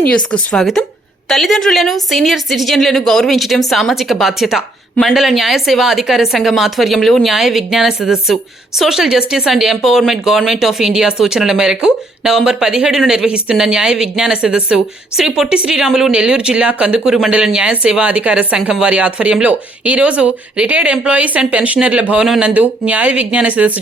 న్యూస్కు స్వాగతం. తల్లిదండ్రులను సీనియర్ సిటిజన్లను గౌరవించడం సామాజిక బాధ్యత. మండల న్యాయ సేవా అధికార సంఘం ఆధ్వర్యంలో న్యాయ విజ్ఞాన సదస్సు. Social justice and empowerment government of India సూచనల మేరకు నవంబర్ పదిహేడును నిర్వహిస్తున్న న్యాయ విజ్ఞాన సదస్సు శ్రీ పొట్టి శ్రీరాములు నెల్లూరు జిల్లా కందుకూరు మండల న్యాయ సేవా అధికార సంఘం వారి ఆధ్వర్యంలో ఈ రోజు రిటైర్డ్ ఎంప్లాయీస్ అండ్ పెన్షనర్ల భవనం నందు న్యాయ విజ్ఞాన సదస్సు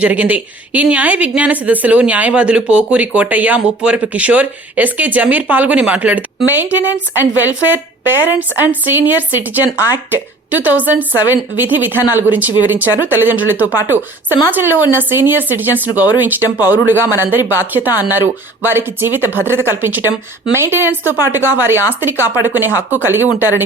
జరిగింది. ఈ న్యాయ విజ్ఞాన సదస్సులో న్యాయవాదులు పోకూరి కోటయ్య ముప్పవరపు కిషోర్ ఎస్కే జమీర్ పాల్గొని మాట్లాడుతూ maintenance and welfare parents and senior citizen act two thousand seven విధి విధానాల గురించి వివరించారు. తల్లిదండ్రులతో పాటు సమాజంలో ఉన్న సీనియర్ సిటిజన్స్ను గౌరవించడం పౌరులుగా మనందరి బాధ్యత అన్నారు. వారికి జీవిత భద్రత కల్పించడం మెయింటెనెన్స్తో పాటుగా వారి ఆస్తిని కాపాడుకునే హక్కు కలిగి ఉంటారని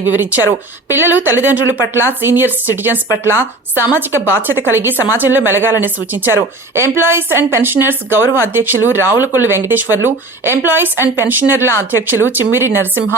వివరించారు. పిల్లలు తల్లిదండ్రుల పట్ల సీనియర్ సిటిజన్స్ పట్ల సామాజిక బాధ్యత కలిగి సమాజంలో మెలగాలని సూచించారు. ఎంప్లాయీస్ అండ్ పెన్షనర్స్ గౌరవ అధ్యక్షులు రావులకొల్లు వెంకటేశ్వర్లు ఎంప్లాయీస్ అండ్ పెన్షనర్ల అధ్యక్షులు చిమ్మిరి నరసింహ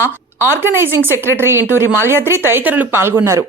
ఆర్గనైజింగ్ సెక్రటరీ ఇంటూరి మాల్యాద్రి తదితరులు పాల్గొన్నారు.